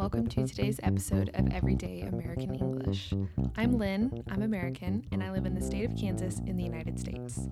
episode of Everyday American English. I'm Lynn, I'm American, and I live in the state of Kansas in the United States.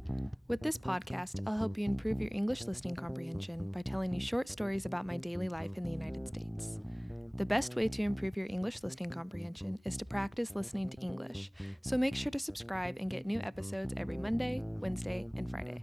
With this podcast, I'll help you improve your English listening comprehension by telling you short stories about my daily life in the United States. The best way to improve your English listening comprehension is to practice listening to English, so make sure to subscribe and get new episodes every Monday, Wednesday, and Friday.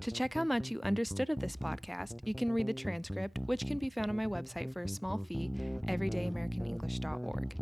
To check how much you understood of this podcast, you can read the transcript, which can be found on my website for a small fee, everydayamericanenglish.org.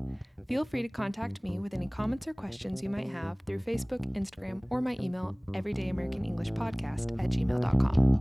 Feel free to contact me with any comments or questions you might have through Facebook, Instagram, or my email, everydayamericanenglishpodcast at gmail.com.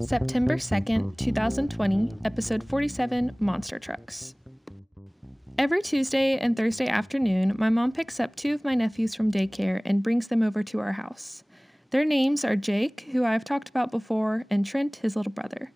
September 2nd, 2020, episode 47 Monster Trucks. Every Tuesday and Thursday afternoon, my mom picks up two of my nephews from daycare and brings them over to our house. Their names are Jake, who I've talked about before, and Trent, his little brother.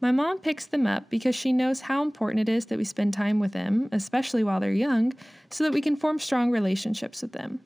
My mom picks them up because she knows how important it is that we spend time with them, especially while they're young, so that we can form strong relationships with them.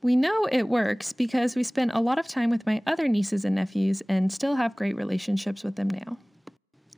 We know it works because we spent a lot of time with my other nieces and nephews and still have great relationships with them now.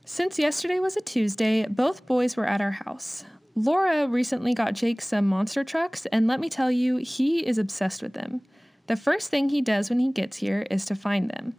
Since yesterday was a Tuesday, both boys were at our house. Laura recently got Jake some monster trucks, and let me tell you, he is obsessed with them. The first thing he does when he gets here is to find them.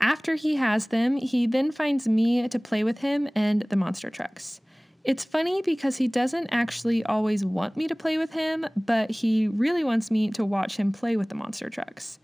After he has them, he then finds me to play with him and the monster trucks. It's funny because he doesn't actually always want me to play with him, but he really wants me to watch him play with the monster trucks.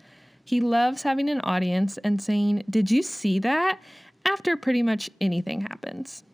He loves having an audience and saying, Did you see that? after pretty much anything happens.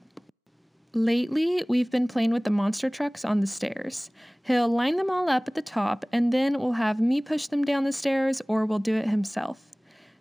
Lately, we've been playing with the monster trucks on the stairs. He'll line them all up at the top, and then we'll have me push them down the stairs, or we'll do it himself.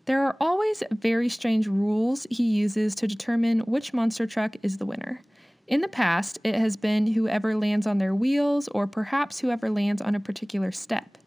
There are always very strange rules he uses to determine which monster truck is the winner. In the past, it has been whoever lands on their wheels, or perhaps whoever lands on a particular step.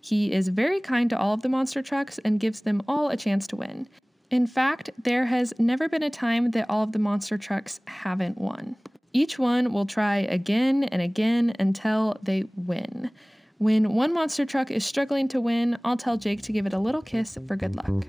He is very kind to all of the monster trucks and gives them all a chance to win. In fact, there has never been a time that all of the monster trucks haven't won. Each one will try again and again until they win. When one monster truck is struggling to win, I'll tell Jake to give it a little kiss for good luck.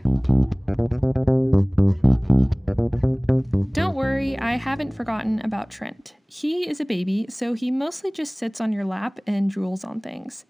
I haven't forgotten about Trent. He is a baby, so he mostly just sits on your lap and drools on things.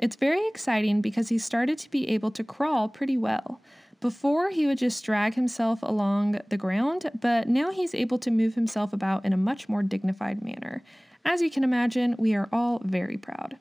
It's very exciting because he started to be able to crawl pretty well. Before, he would just drag himself along the ground, but now he's able to move himself about in a much more dignified manner. As you can imagine, we are all very proud.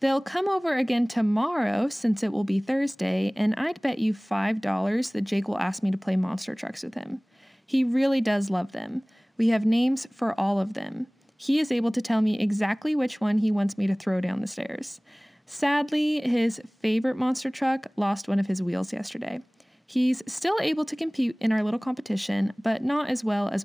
They'll come over again tomorrow since it will be Thursday, and I'd bet you $5 that Jake will ask me to play monster trucks with him. He really does love them. We have names for all of them. He is able to tell me exactly which one he wants me to throw down the stairs. Sadly, his favorite monster truck lost one of his wheels yesterday. He's still able to compete in our little competition, but not as well as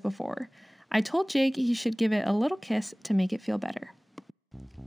before. I told Jake he should give it a little kiss to make it feel better.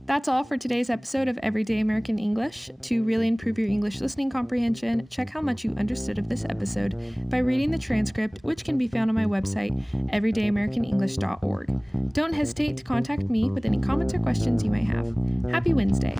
That's all for today's episode of Everyday American English. To really improve your English listening comprehension, check how much you understood of this episode by reading the transcript, which can be found on my website, everydayamericanenglish.org. Don't hesitate to contact me with any comments or questions you might have. Happy Wednesday!